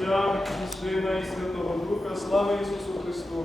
Отця і Сина, і Святого Духа. Слава Ісусу Христу!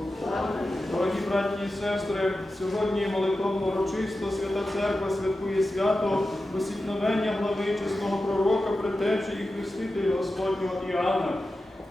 Дорогі браті і сестри, сьогодні молитовно урочисто Свята Церква святкує свято посікновення глави чесного пророка, предтечі і хрестителя Господнього Іоанна.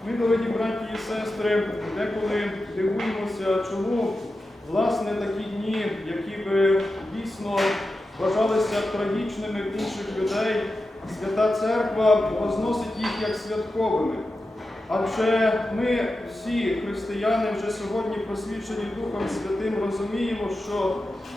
Ми, дорогі браті і сестри, деколи дивуємося, чому власне такі дні, які би дійсно вважалися трагічними інших людей, Свята Церква возносить їх як святковими. Адже ми всі християни вже сьогодні просвічені Духом Святим розуміємо, що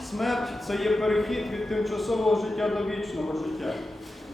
смерть це є перехід від тимчасового життя до вічного життя.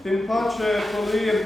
Тим паче, коли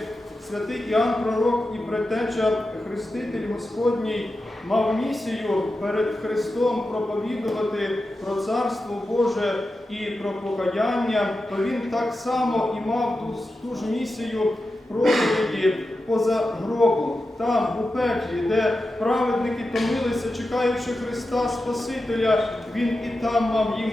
святий Іоанн Пророк і предтеча Хреститель Господній мав місію перед Христом проповідувати про Царство Боже і про покаяння, то він так само і мав ту, ту ж місію проповіді поза гробом, там, у пеклі, де праведники томилися, чекаючи Христа Спасителя, він і там мав їм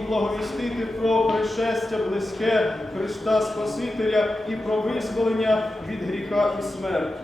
благовістити про пришестя близьке Христа Спасителя і про визволення від гріха і смерті.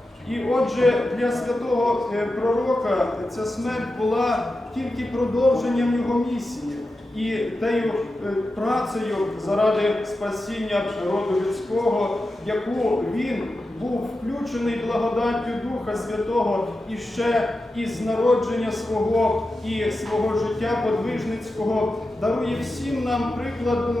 І отже, для святого е, пророка ця смерть була тільки продовженням його місії і тею е, працею заради спасіння роду людського, яку він був включений благодаттю Духа Святого і ще із народження свого і свого життя подвижницького дарує всім нам приклад до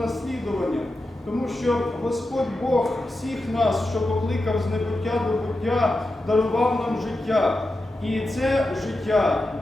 наслідування. Тому що Господь Бог всіх нас, що покликав з небуття до буття, дарував нам життя. І це життя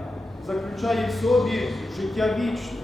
заключає в собі життя вічне.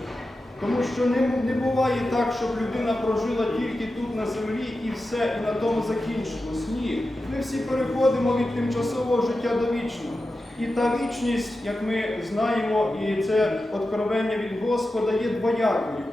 Тому що не, не буває так, щоб людина прожила тільки тут на землі і все, і на тому закінчилось. Ні. Ми всі переходимо від тимчасового життя до вічного. І та вічність, як ми знаємо, і це откровення від Господа, є двоякою.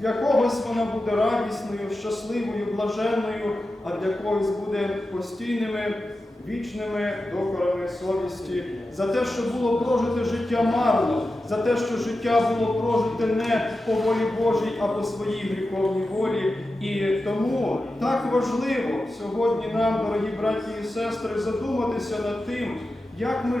Для когось вона буде радісною, щасливою, блаженною, а для когось буде постійними, вічними докорами совісті, за те, що було прожите життя марно, за те, що життя було прожите не по волі Божій, а по своїй гріховній волі. І тому так важливо сьогодні нам, дорогі браті і сестри, задуматися над тим. Як ми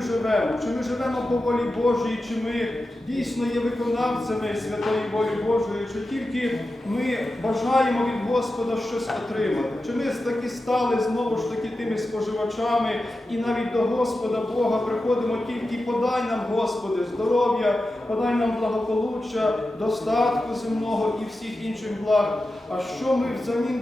живемо? Чи ми живемо по волі Божій, чи ми дійсно є виконавцями святої волі Божої, чи тільки ми бажаємо від Господа щось отримати? Чи ми таки стали знову ж таки тими споживачами і навіть до Господа Бога приходимо тільки подай нам, Господи, здоров'я, подай нам благополуччя, достатку земного і всіх інших благ. А що ми взамін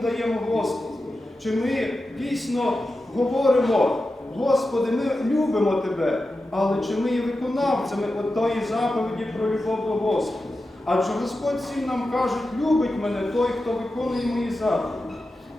даємо Господу? Чи ми дійсно говоримо? Господи, ми любимо Тебе, але чи ми є виконавцями тої заповіді про любов до Господа? Адже Господь всім нам каже, любить мене той, хто виконує мої заповіді.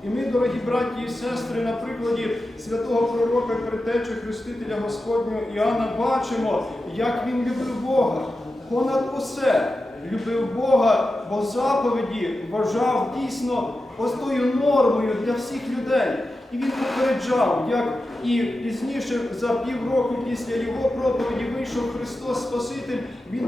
І ми, дорогі браті і сестри, на прикладі святого пророка і Хрестителя Господнього Іоанна бачимо, як він любив Бога. Понад усе любив Бога, бо заповіді вважав дійсно ось тою нормою для всіх людей. І він попереджав, як і пізніше, за півроку після його проповіді вийшов Христос Спаситель, він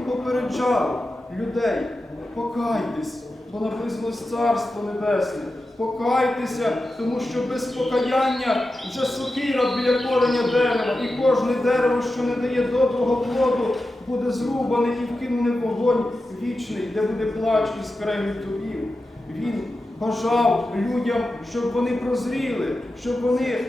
попереджав людей, покайтесь, бо наблизилось Царство Небесне. Покайтеся, тому що без покаяння вже сокира біля кореня дерева, і кожне дерево, що не дає доброго плоду, буде зрубане і вкинене вогонь вічний, де буде плач і скрегіт тобів. Він бажав людям, щоб вони прозріли, щоб вони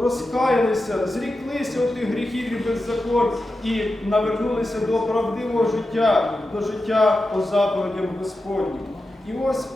розкаялися, зріклися від тих гріхів і беззаконь і навернулися до правдивого життя, до життя по заповідям Господнім. І ось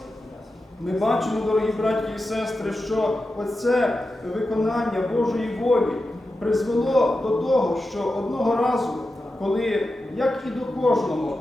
ми бачимо, дорогі браті і сестри, що оце виконання Божої волі призвело до того, що одного разу, коли, як і до кожного,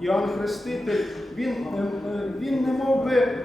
Іоанн Хреститель, він, е, е, він не мов би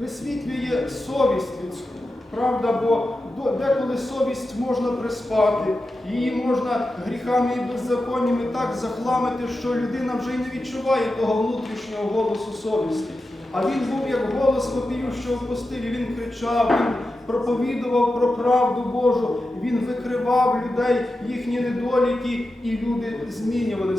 висвітлює совість людську. Правда, бо деколи совість можна приспати, її можна гріхами і беззаконнями так захламити, що людина вже й не відчуває того внутрішнього голосу совісті. А він був як голос вопіющого в пустелі, він кричав, він проповідував про правду Божу, він викривав людей, їхні недоліки, і люди змінювали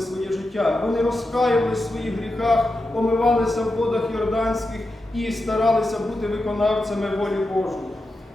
своє життя. Вони розкаювалися в своїх гріхах, омивалися в водах Йорданських і старалися бути виконавцями волі Божої.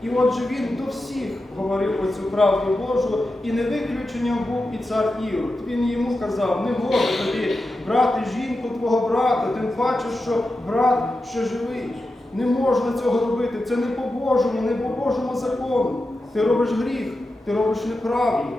І отже, він до всіх говорив оцю правду Божу, і не виключенням був і цар Ірод. Він йому казав, не може тобі брати жінку твого брата, тим паче, що брат ще живий. Не можна цього робити. Це не по-божому, не по Божому закону. Ти робиш гріх, ти робиш неправду.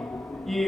І,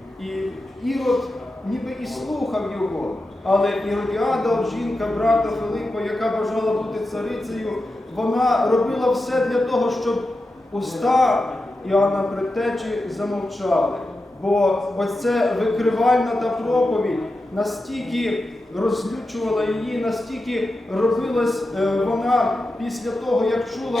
і Ірод ніби і слухав його. Але Іродіада, жінка брата Филипа, яка бажала бути царицею, вона робила все для того, щоб уста Іоанна Предтечі замовчали. Бо ось це викривальна та проповідь настільки розлючувала її, настільки робилась е, вона після того, як чула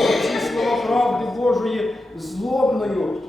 ці слова правди Божої злобною,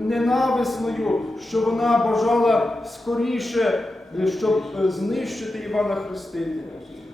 ненависною, що вона бажала скоріше, е, щоб е, знищити Івана Хрестителя.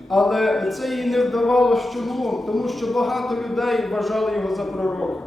Але це їй не вдавалося чому? Тому що багато людей вважали його за пророка.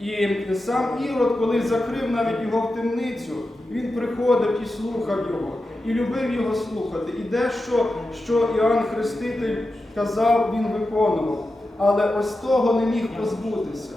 І сам Ірод, коли закрив навіть його в темницю, він приходив і слухав його, і любив його слухати. І дещо, що Іоанн Хреститель казав, він виконував. Але ось того не міг позбутися.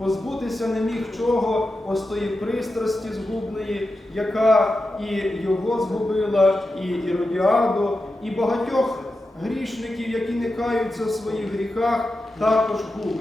Позбутися не міг чого, ось тої пристрасті згубної, яка і його згубила, і Іродіаду, і багатьох грішників, які не каються в своїх гріхах, також губить.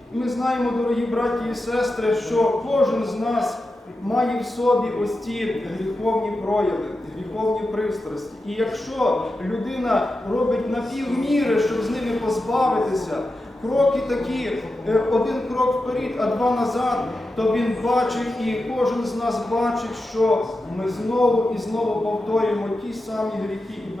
Ми знаємо, дорогі браті і сестри, що кожен з нас має в собі ось ці гріховні прояви, гріховні пристрасті. І якщо людина робить на півміри, щоб з ними позбавитися, кроки такі, е, один крок вперед, а два назад, то він бачить, і кожен з нас бачить, що ми знову і знову повторюємо ті самі гріхи і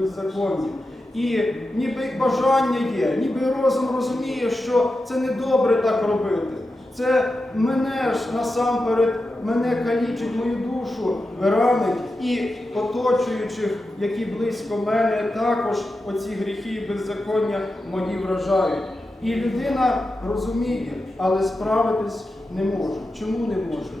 беззаконня. І ніби бажання є, ніби розум розуміє, що це не добре так робити. Це мене ж насамперед, мене калічить мою душу, ранить і оточуючих, які близько мене, також оці гріхи і беззаконня мої вражають. І людина розуміє, але справитись не може. Чому не може?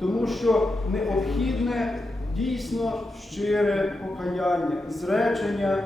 Тому що необхідне дійсно щире покаяння, зречення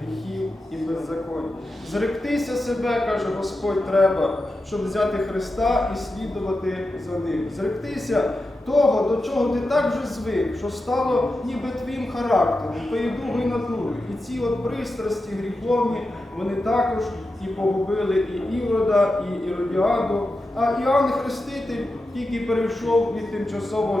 гріхів і беззаконня. Зректися себе, каже Господь, треба, щоб взяти Христа і слідувати за ним. Зректися того, до чого ти так вже звик, що стало ніби твоїм характером, твоєю другою натурою. І ці от пристрасті гріховні, вони також і погубили і Ірода, і Іродіаду. А Іоанн Хреститель тільки перейшов від тимчасового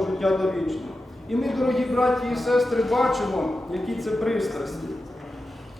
життя до вічного. І ми, дорогі браті і сестри, бачимо, які це пристрасті.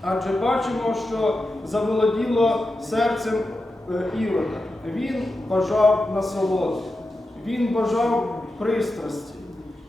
Адже бачимо, що заволоділо серцем е, Ірода. Він бажав насолоди, він бажав пристрасті,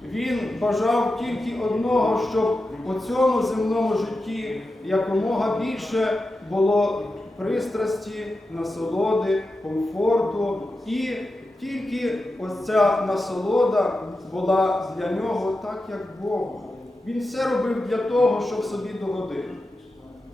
він бажав тільки одного, щоб у цьому земному житті якомога більше було пристрасті, насолоди, комфорту. І тільки ось ця насолода була для нього так, як Богу. Він все робив для того, щоб собі догодити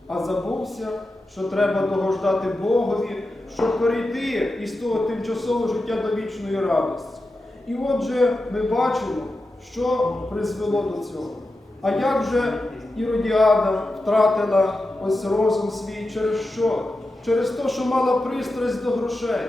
а забувся, що треба догождати Богові, щоб перейти із того тимчасового життя до вічної радості. І отже, ми бачимо, що призвело до цього. А як же Іродіада втратила ось розум свій через що? Через те, що мала пристрасть до грошей.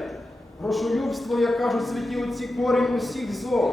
Грошолюбство, як кажуть святі отці, корінь усіх зол.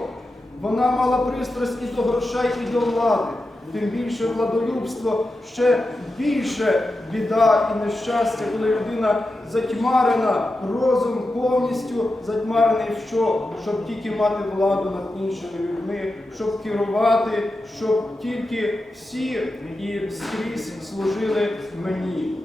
Вона мала пристрасть і до грошей, і до влади. Тим більше владолюбство, ще більше біда і нещастя, коли людина затьмарена, розум повністю затьмарений що? Щоб тільки мати владу над іншими людьми, щоб керувати, щоб тільки всі і скрізь служили мені,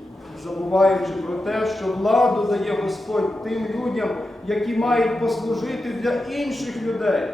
забуваючи про те, що владу дає Господь тим людям, які мають послужити для інших людей.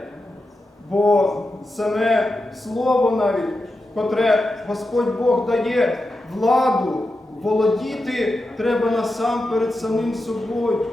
Бо саме слово навіть, котре Господь Бог дає владу, володіти треба насамперед самим собою.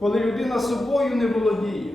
Коли людина собою не володіє,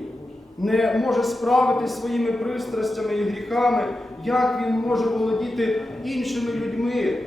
не може справитися своїми пристрастями і гріхами, як він може володіти іншими людьми,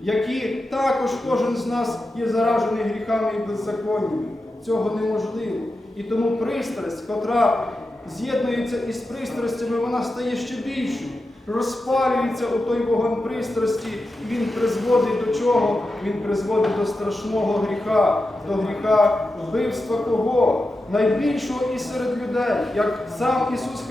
які також кожен з нас є заражений гріхами і беззаконнями. Цього неможливо. І тому пристрасть, котра з'єднується із пристрастями, вона стає ще більшою. Розпалюється у той вогонь пристрасті, і він призводить до чого? Він призводить до страшного гріха, до гріха вбивства кого? найбільшого і серед людей, як сам Ісус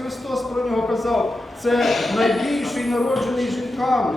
Христос про нього казав, це найбільший народжений жінками.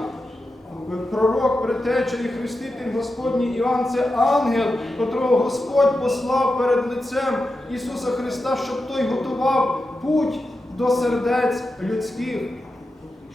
Пророк, притеча і хреститель Господній Іоанн це ангел, котрого Господь послав перед лицем Ісуса Христа, щоб той готував путь до сердець людських.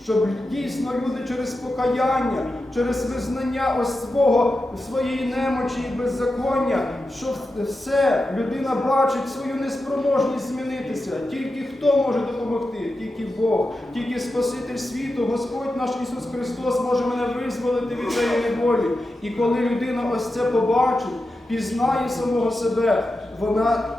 Щоб дійсно люди через покаяння, через визнання ось свого, своєї немочі і беззаконня, що все людина бачить свою неспроможність змінитися. Тільки хто може допомогти? Тільки Бог, тільки Спаситель світу, Господь наш Ісус Христос може мене визволити від цієї неволі. І коли людина ось це побачить, пізнає самого себе, вона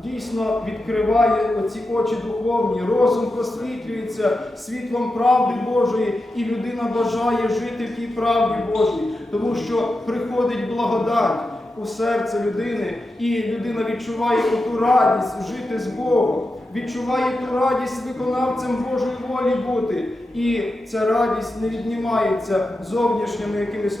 дійсно відкриває оці очі духовні, розум просвітлюється світлом правди Божої, і людина бажає жити в тій правді Божій, тому що приходить благодать у серце людини, і людина відчуває ту радість жити з Богом, відчуває ту радість виконавцем Божої волі бути. І ця радість не віднімається зовнішніми якимись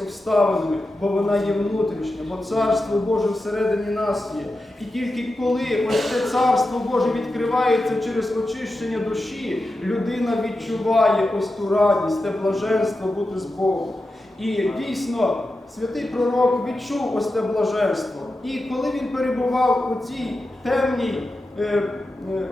обставинами, бо вона є внутрішня, бо царство Боже всередині нас є. І тільки коли ось це царство Боже відкривається через очищення душі, людина відчуває ось ту радість, те блаженство бути з Богом. І дійсно, святий пророк відчув ось те блаженство. І коли він перебував у цій темній, е, е,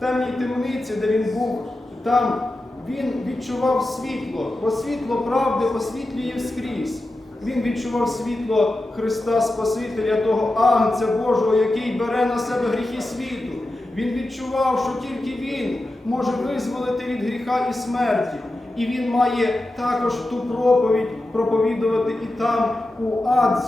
темній темниці, де він був, там він відчував світло, бо світло правди освітлює скрізь. Він відчував світло Христа Спасителя, того Агнця Божого, який бере на себе гріхи світу. Він відчував, що тільки Він може визволити від гріха і смерті. І він має також ту проповідь проповідувати і там у ад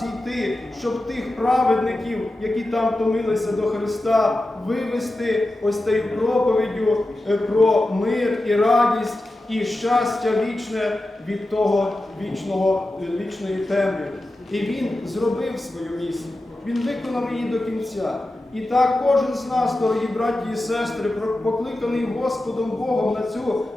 зійти, щоб тих праведників, які там томилися до Христа, вивести ось тією проповіддю е, про мир і радість і щастя вічне від того вічного, е, вічної темряви. І він зробив свою місію. Він виконав її до кінця. І так кожен з нас, дорогі браті і сестри, покликаний Господом Богом на цю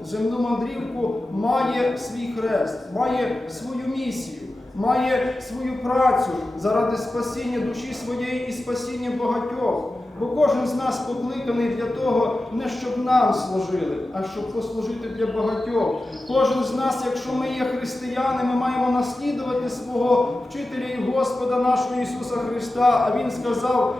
земну мандрівку, має свій хрест, має свою місію, має свою працю заради спасіння душі своєї і спасіння багатьох. Бо кожен з нас покликаний для того, не щоб нам служили, а щоб послужити для багатьох. Кожен з нас, якщо ми є християни, ми маємо наслідувати свого вчителя і Господа нашого Ісуса Христа. А Він сказав: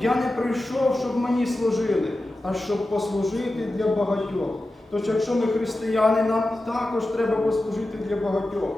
Я не прийшов, щоб мені служили, а щоб послужити для багатьох. Тож, якщо ми християни, нам також треба послужити для багатьох.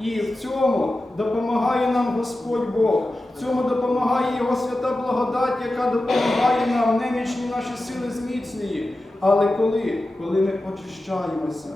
І в цьому допомагає нам Господь Бог, в цьому допомагає Його свята благодать, яка допомагає нам, немічні наші сили зміцнює. Але коли? Коли ми очищаємося,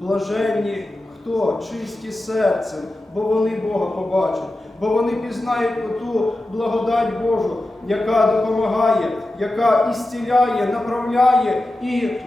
блаженні хто? Чисті серцем, бо вони Бога побачать, бо вони пізнають оту благодать Божу, яка допомагає, яка ісціляє, направляє і е,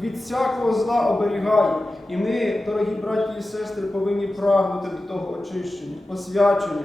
від всякого зла оберігає. І ми, дорогі браті і сестри, повинні прагнути до того очищення, освячення,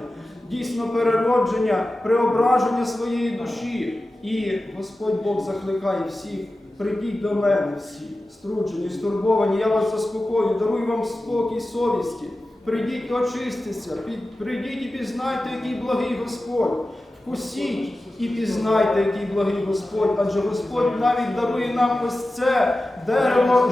дійсно переродження, преображення своєї душі. І Господь Бог закликає всіх. Прийдіть до мене всі, струджені, стурбовані, я вас заспокою, дарую вам спокій совісті. Прийдіть і очистіться, прийдіть і пізнайте, який благий Господь. Вкусіть і пізнайте, який благий Господь, адже Господь навіть дарує нам ось це дерево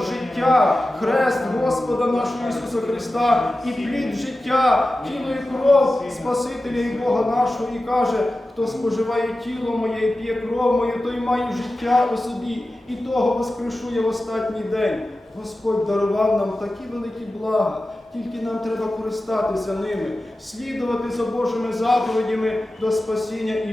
життя, хрест Господа нашого Ісуса Христа і плід життя, тіло і кров Спасителя і Бога нашого, і каже, хто споживає тіло моє і п'є кров мою, той має життя у собі, і того воскрешу я в останній день. Господь дарував нам такі великі блага, тільки нам треба користатися ними, слідувати за Божими заповідями до спасіння і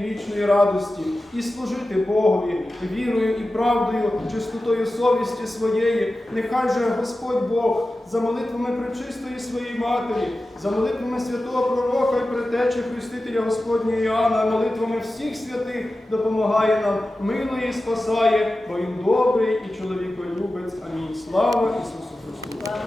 вічної радості, і служити Богові вірою і правдою, чистотою совісті своєї. Нехай же Господь Бог за молитвами пречистої своєї матері, за молитвами святого пророка і предтечі Хрестителя Господнього Іоанна, молитвами всіх святих допомагає нам, милує і спасає, бо він добрий і чоловіколюбець. Амінь. Слава Ісусу!